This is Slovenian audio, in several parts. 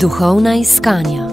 Duhovna iskanja.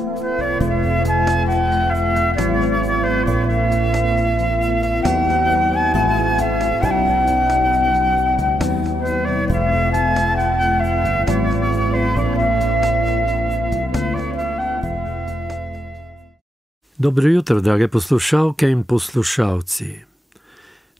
Dobro jutro, drage poslušalke in poslušalci.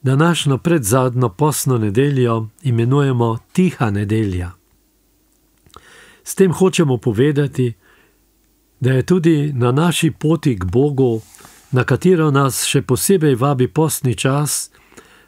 Današnjo predzadnjo posno nedeljo imenujemo Tiha nedelja. S tem hočemo povedati, da je tudi na naši poti k Bogu, na katero nas še posebej vabi postni čas,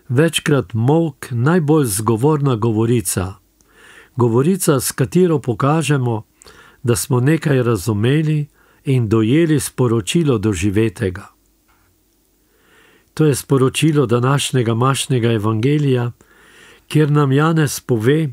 večkrat mok najbolj zgovorna govorica. Govorica, s katero pokažemo, da smo nekaj razumeli in dojeli sporočilo doživetega. To je sporočilo današnjega mašnega evangelija, kjer nam Janez pove,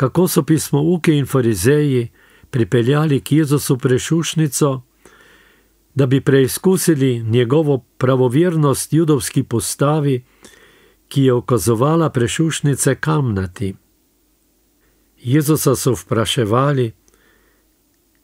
kako so pismouki in farizeji pripeljali k Jezusu prešušnico, da bi preizkusili njegovo pravovirnost judovski postavi, ki je okazovala prešušnice kamnati. Jezusa so vpraševali,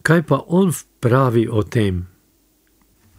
kaj pa on pravi o tem.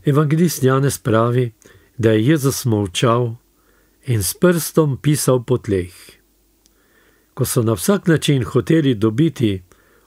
Evangelist Janez pravi, da je Jezus molčal in s prstom pisal po tleh. Ko so na vsak način hoteli dobiti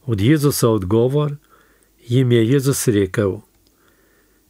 od Jezusa odgovor, jim je Jezus rekel: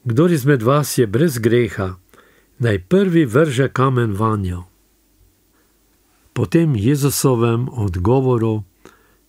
Kdor izmed vas je brez greha, naj prvi vrže kamen vanjo. Po tem Jezusovem odgovoru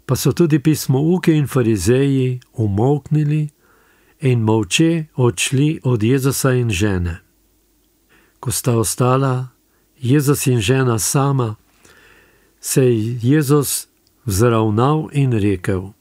pa so tudi pismouki in farizeji umolknili in molče odšli od Jezusa in žene. Ko sta ostala Jezus in žena sama, se je Jezus vzravnal in rekel: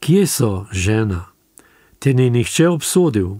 Kje so žena? Te ni nihče obsodil.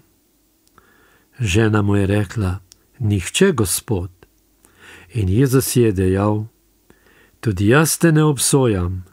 Žena mu je rekla: Nihče, gospod. In Jezus je dejal: Tudi jaz te ne obsojam,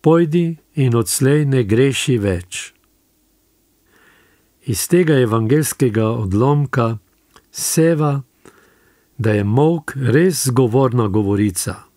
pojdi in odslej ne greši več. Iz tega evangelskega odlomka seva, da je mok res zgovorna govorica.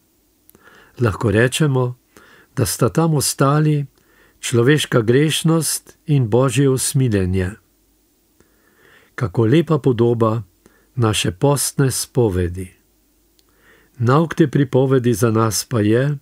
Lahko rečemo, da sta tam ostali človeška grešnost in božje usmiljenje. Kako lepa podoba naše postne spovedi. Nauk te pripovedi za nas pa je,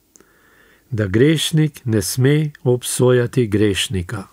da grešnik ne sme obsojati grešnika.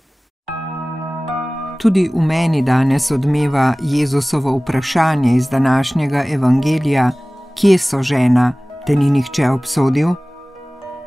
Tudi v meni danes odmeva Jezusovo vprašanje iz današnjega evangelija: Kje so žena, te ni nihče obsodil?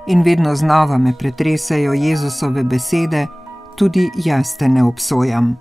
In vedno znova me pretresajo Jezusove besede: Tudi jaz te ne obsojam.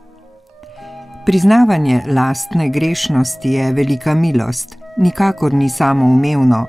Priznavanje lastne grešnosti je velika milost, nikakor ni samoumevno.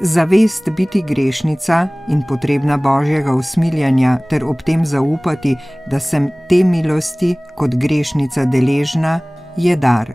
Zavest biti grešnica in potrebna božjega usmiljanja, ter ob tem zaupati, da sem te milosti kot grešnica deležna, je dar.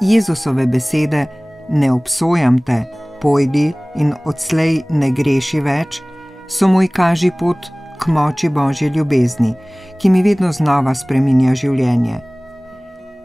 Jezusove besede: Ne obsojam te, pojdi in odslej ne greši več, so moj kaži pot k moči božje ljubezni, ki mi vedno znova spreminja življenje.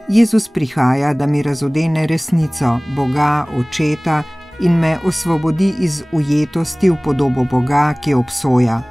Jezus prihaja, da mi razodene resnico Boga, Očeta in me osvobodi iz ujetosti v podobo Boga, ki obsoja.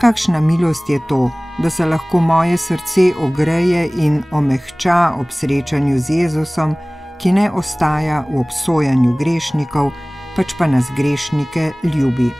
Kakšna milost je to, da se lahko moje srce ogreje in omehča ob srečanju z Jezusom, ki ne ostaja v obsojanju grešnikov, pač pa nas grešnike ljubi.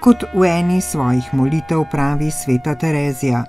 Kot v eni svojih molitev pravi sveta Terezija: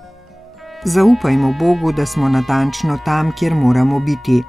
Zaupajmo Bogu, da smo natančno tam, kjer moramo biti.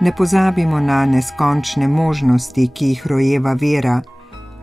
Ne pozabimo na neskončne možnosti, ki jih rojeva vera,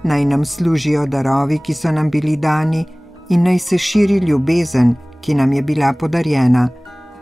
naj nam služijo darovi, ki so nam bili dani, in naj se širi ljubezen, ki nam je bila podarjena,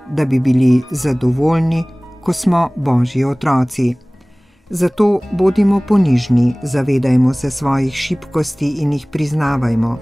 da bi bili zadovoljni, ko smo božji otroci. Zato bodimo ponižni, zavedajmo se svojih šibkosti in jih priznavajmo.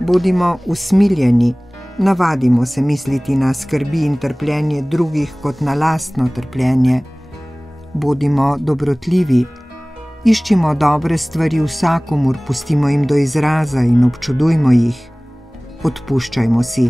Bodimo usmiljeni, navadimo se misliti na skrbi in trpljenje drugih kot na lastno trpljenje bodimo dobrotljivi, iščimo dobre stvari vsakomur, pustimo jim do izraza in občudujmo jih. Odpuščajmo si,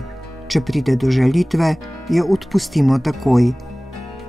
če pride do žalitve, jo odpustimo takoj.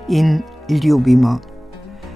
In ljubimo.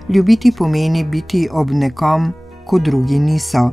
Ljubiti pomeni biti ob nekom, ko drugi niso.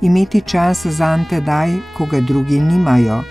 Imeti čas za ante daj, ko ga drugi nimajo.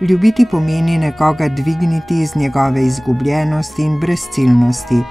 Ljubiti pomeni nekoga dvigniti iz njegove izgubljenosti in brezciljnosti,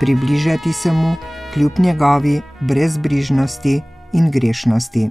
približati se mu kljub njegovi brezbrižnosti in grešnosti.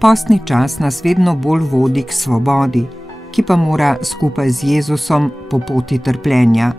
Postni čas nas vedno bolj vodi k svobodi, ki pa mora skupaj z Jezusom po poti trpljenja.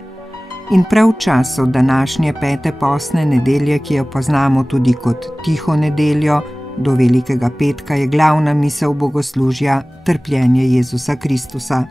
In prav v času današnje pete postne nedelje, ki jo poznamo tudi kot tiho nedeljo, do velikega petka je glavna misel bogoslužja trpljenje Jezusa Kristusa.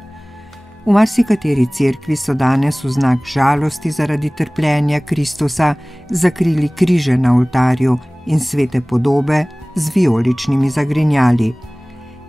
V marsikateri cerkvi so danes v znak žalosti zaradi trpljenja Kristusa zakrili križe na oltarju in svete podobe z vijoličnimi zagrinjali.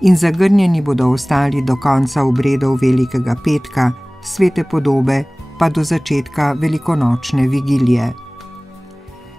In zagrnjeni bodo ostali do konca obredov velikega petka, svete podobe pa do začetka velikonočne vigilije.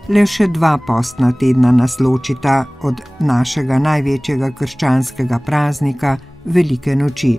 Le še dva postna tedna nas ločita od našega največjega krščanskega praznika, velike noči.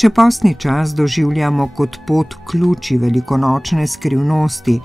Če postni čas doživljamo kot pot ključi velikonočne skrivnosti,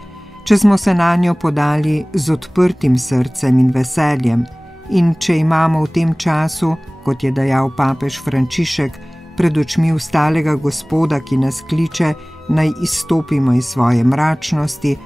če smo se na njo podali z odprtim srcem in veseljem, in če imamo v tem času, kot je dejal papež Frančišek, pred očmi ustalega Gospoda, ki nas kliče, naj izstopimo iz svoje mračnosti,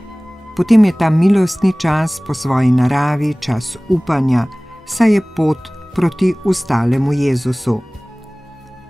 potem je ta milostni čas po svoji naravi čas upanja, saj je pot proti ustalemu Jezusu.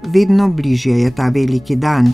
Vedno bližje je ta veliki dan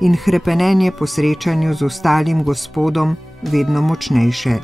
in krepenenje po srečanju z ustalim Gospodom vedno močnejše.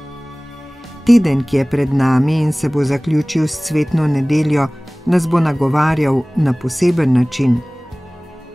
Teden, ki je pred nami in se bo zaključil s cvetno nedeljo, nas bo nagovarjal na poseben način.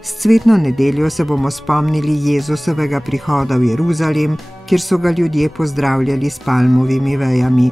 S cvetno nedeljo se bomo spomnili Jezusovega prihoda v Jeruzalem, kjer so ga ljudje pozdravljali s palmovimi vejami.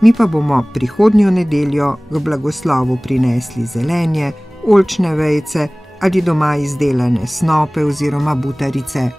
Mi pa bomo prihodnjo nedeljo k blagoslovu prinesli zelenje, olčne vejce ali doma izdelane snope oziroma butarice.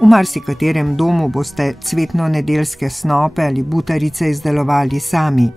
V marsikaterem domu boste cvetno nedeljske snope ali butarice izdelovali sami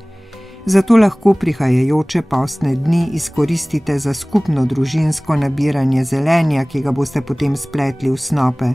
zato lahko prihajajoče postne dni izkoristite za skupno družinsko nabiranje zelenja, ki ga boste potem spletli v snope.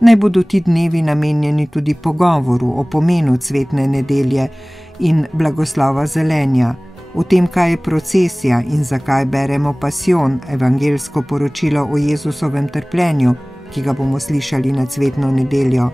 Naj bodo ti dnevi namenjeni tudi pogovoru o pomenu cvetne nedelje in blagoslova zelenja, o tem, kaj je procesija in zakaj beremo pasion, evangelsko poročilo o Jezusovem trpljenju, ki ga bomo slišali na cvetno nedeljo.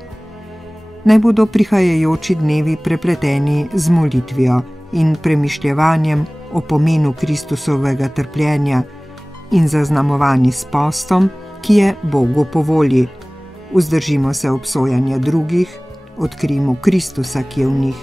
Naj bodo prihajajoči dnevi prepleteni z molitvijo in premišljevanjem o pomenu Kristusovega trpljenja in zaznamovani s postom, ki je Bogu po volji. Vzdržimo se obsojanja drugih, odkrijmo Kristusa, ki je v njih.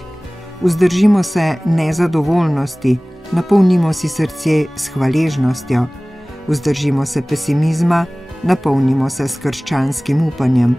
Vzdržimo se nezadovoljnosti, napolnimo si srce s hvaležnostjo. Vzdržimo se pesimizma, napolnimo se s krščanskim upanjem.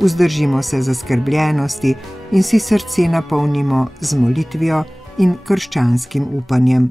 Vzdržimo se zaskrbljenosti in si srce napolnimo z molitvijo in krščanskim upanjem.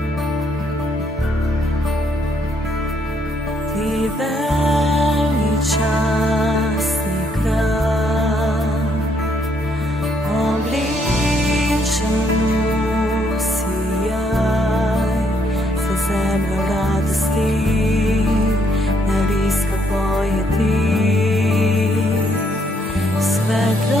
back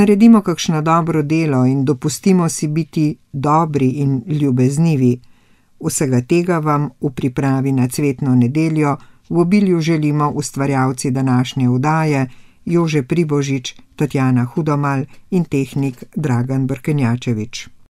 Naredimo kakšno dobro delo in dopustimo si biti dobri in ljubeznivi. Vsega tega vam v pripravi na cvetno nedeljo v obilju želimo ustvarjalci današnje vdaje Jože Pribožič, Tatjana Hudomal in tehnik Dragan Brkenjačevič.